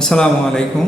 আসসালামু আলাইকুম।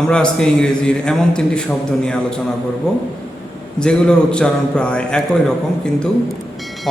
আমরা আজকে ইংরেজির এমন তিনটি শব্দ নিয়ে আলোচনা করব, যেগুলোর উচ্চারণ প্রায় একই রকম কিন্তু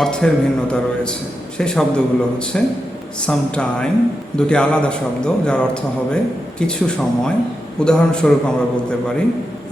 অর্থের ভিন্নতা রয়েছে। সেই শব্দগুলো হচ্ছে সামটাইম দুটি আলাদা শব্দ যার অর্থ হবে কিছু সময়। উদাহরণস্বরূপ আমরা বলতে পারি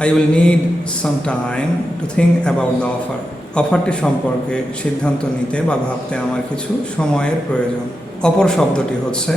I will need some time to think about the offer অফারটি সম্পর্কে সিদ্ধান্ত নিতে বা ভাবতে আমার কিছু সময়ের প্রয়োজন। অপর শব্দটি হচ্ছে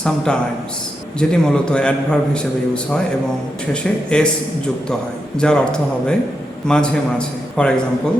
সামটাইমস যেটি মূলত অ্যাডভার্ব হিসেবে ইউজ হয় এবং শেষে এস যুক্ত হয়, যার অর্থ হবে মাঝে মাঝে। For example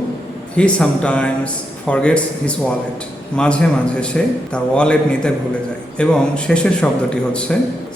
he sometimes forgets his wallet মাঝে মাঝে সে তার ওয়ালেট নিতে ভুলে যায় এবং শেষের শব্দটি হচ্ছে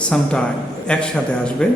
সামটাইম একসাথে আসবে,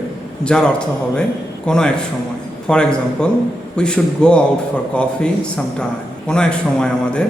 যার অর্থ হবে কোনো এক সময়। For example we should go out for coffee sometime কোনো এক সময় আমাদের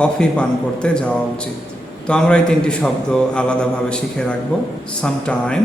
কফি পান করতে যাওয়া উচিত। তো আমরা এই তিনটি শব্দ আলাদাভাবে শিখে রাখব। সামটাইম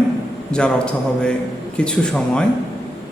যার অর্থ হবে কিছু সময়।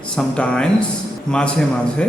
সামটাইমস মাঝে মাঝে।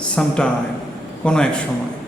সামটাইম কোনো এক সময়।